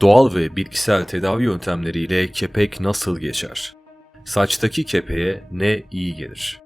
Doğal ve bitkisel tedavi yöntemleriyle kepek nasıl geçer? Saçtaki kepeğe ne iyi gelir?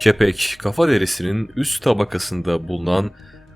Kepek, kafa derisinin üst tabakasında bulunan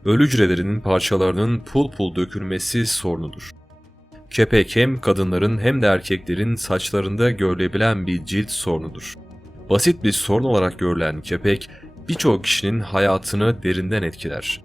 ölü hücrelerinin parçalarının pul pul dökülmesi sorunudur. Kepek hem kadınların hem de erkeklerin saçlarında görülebilen bir cilt sorunudur. Basit bir sorun olarak görülen kepek, birçok kişinin hayatını derinden etkiler.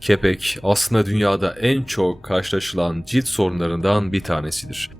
Kepek aslında dünyada en çok karşılaşılan cilt sorunlarından bir tanesidir.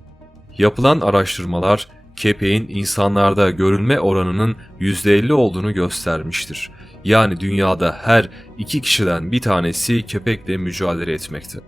Yapılan araştırmalar kepeğin insanlarda görülme oranının %50 olduğunu göstermiştir. Yani dünyada her iki kişiden bir tanesi kepekle mücadele etmekte.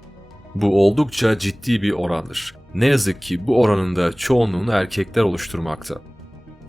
Bu oldukça ciddi bir orandır. Ne yazık ki bu oranın da çoğunluğunu erkekler oluşturmakta.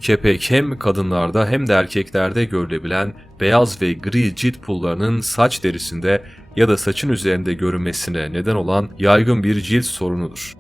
Kepek hem kadınlarda hem de erkeklerde görülebilen beyaz ve gri cilt pullarının saç derisinde ya da saçın üzerinde görünmesine neden olan yaygın bir cilt sorunudur.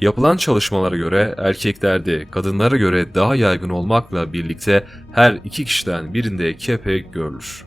Yapılan çalışmalara göre erkeklerde kadınlara göre daha yaygın olmakla birlikte her iki kişiden birinde kepek görülür.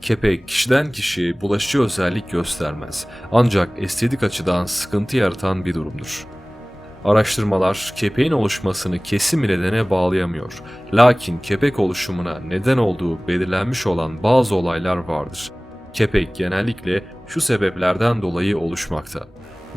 Kepek kişiden kişiye bulaşıcı özellik göstermez ancak estetik açıdan sıkıntı yaratan bir durumdur. Araştırmalar kepeğin oluşmasını kesin bir nedene bağlayamıyor. Lakin kepek oluşumuna neden olduğu belirlenmiş olan bazı olaylar vardır. Kepek genellikle şu sebeplerden dolayı oluşmakta.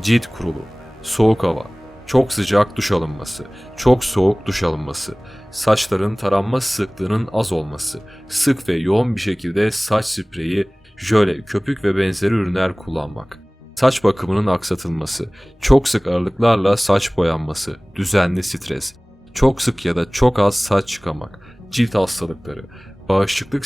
Cilt kurulu, soğuk hava, çok sıcak duş alınması, çok soğuk duş alınması, saçların taranma sıklığının az olması, sık ve yoğun bir şekilde saç spreyi, jöle, köpük ve benzeri ürünler kullanmak, saç bakımının aksatılması, çok sık aralıklarla saç boyanması, düzenli stres, çok sık ya da çok az saç çıkamak, cilt hastalıkları, bağışıklık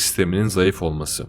sisteminin zayıf olması,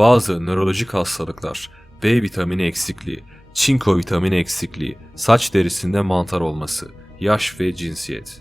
bazı nörolojik hastalıklar, B vitamini eksikliği, çinko vitamini eksikliği, saç derisinde mantar olması, yaş ve cinsiyet.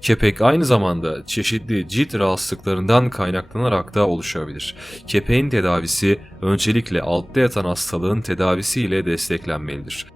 Kepek aynı zamanda çeşitli cilt rahatsızlıklarından kaynaklanarak da oluşabilir. Kepeğin tedavisi öncelikle altta yatan hastalığın tedavisiyle desteklenmelidir.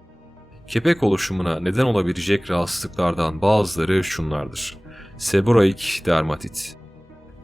Kepek oluşumuna neden olabilecek rahatsızlıklardan bazıları şunlardır. Seborreik dermatit,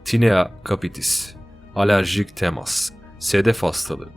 tinea capitis, alerjik temas, sedef hastalığı.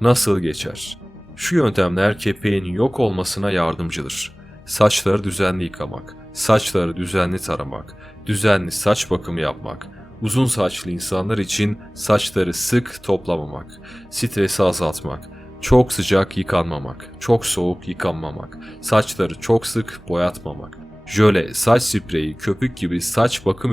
Nasıl geçer? Şu yöntemler kepeğin yok olmasına yardımcıdır. Saçları düzenli yıkamak, saçları düzenli taramak, düzenli saç bakımı yapmak, uzun saçlı insanlar için saçları sık toplamamak, stresi azaltmak, çok sıcak yıkanmamak, çok soğuk yıkanmamak, saçları çok sık boyatmamak, jöle, saç spreyi, köpük gibi saç bakım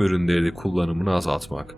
ürünleri kullanımını azaltmak,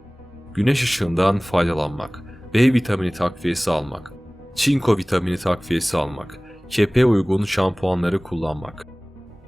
güneş ışığından faydalanmak, B vitamini takviyesi almak, çinko vitamini takviyesi almak, kepe uygun şampuanları kullanmak.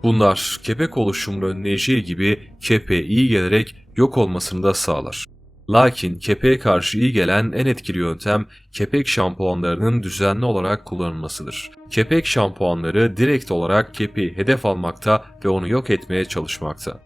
Bunlar kepek oluşumunu önleyeceği gibi kepeğe iyi gelerek yok olmasını da sağlar. Lakin kepeğe karşı iyi gelen en etkili yöntem kepek şampuanlarının düzenli olarak kullanılmasıdır. Kepek şampuanları direkt olarak kepeği hedef almakta ve onu yok etmeye çalışmakta.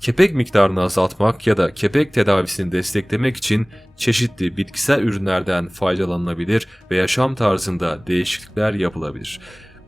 Kepek miktarını azaltmak ya da kepek tedavisini desteklemek için çeşitli bitkisel ürünlerden faydalanılabilir ve yaşam tarzında değişiklikler yapılabilir.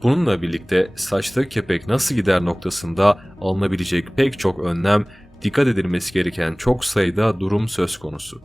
Bununla birlikte saçta kepek nasıl gider noktasında alınabilecek pek çok önlem, dikkat edilmesi gereken çok sayıda durum söz konusu.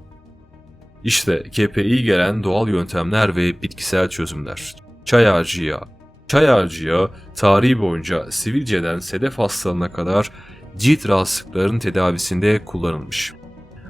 İşte kepeğe iyi gelen doğal yöntemler ve bitkisel çözümler. Çay ağacı yağı. Çay ağacı yağı tarihi boyunca sivilceden sedef hastalığına kadar cilt rahatsızlıklarının tedavisinde kullanılmış.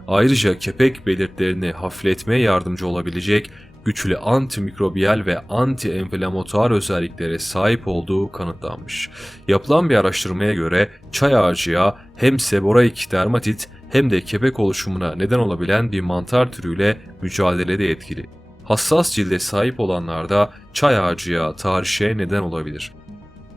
Ayrıca kepek belirtilerini hafifletmeye yardımcı olabilecek güçlü antimikrobiyal ve anti-enflamatuar özelliklere sahip olduğu kanıtlanmış. Yapılan bir araştırmaya göre çay ağacı yağı hem seboraik dermatit hem de kepek oluşumuna neden olabilen bir mantar türüyle mücadelede etkili. Hassas cilde sahip olanlarda çay ağacı yağı tarihçeye neden olabilir.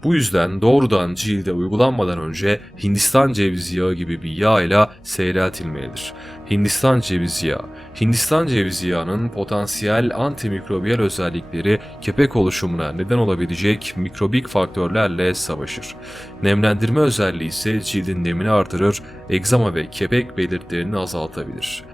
Bu yüzden doğrudan cilde uygulanmadan önce Hindistan cevizi yağı gibi bir yağ ile seyreltilmelidir. Hindistan cevizi yağı Hindistan cevizi yağının potansiyel antimikrobiyal özellikleri kepek oluşumuna neden olabilecek mikrobik faktörlerle savaşır. Nemlendirme özelliği ise cildin nemini artırır, egzama ve kepek belirtilerini azaltabilir.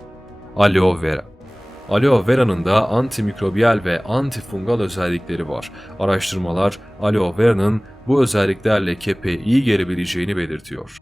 Aloe vera Aloe vera'nın da antimikrobiyal ve antifungal özellikleri var. Araştırmalar aloe vera'nın bu özelliklerle kepeğe iyi gelebileceğini belirtiyor.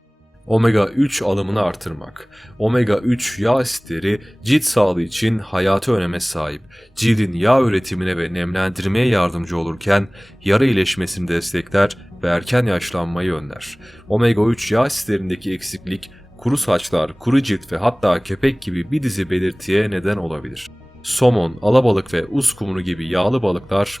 Omega 3 alımını artırmak. Omega 3 yağ asitleri cilt sağlığı için hayati öneme sahip. Cildin yağ üretimine ve nemlendirmeye yardımcı olurken yara iyileşmesini destekler ve erken yaşlanmayı önler. Omega 3 yağ asitlerindeki eksiklik kuru saçlar, kuru cilt ve hatta kepek gibi bir dizi belirtiye neden olabilir. Somon, alabalık ve uskumru gibi yağlı balıklar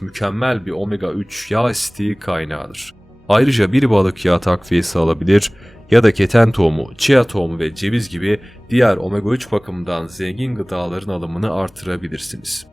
mükemmel bir omega 3 yağ asidi kaynağıdır. Ayrıca bir balık yağı takviyesi alabilir ya da keten tohumu, chia tohumu ve ceviz gibi diğer omega 3 bakımından zengin gıdaların alımını artırabilirsiniz.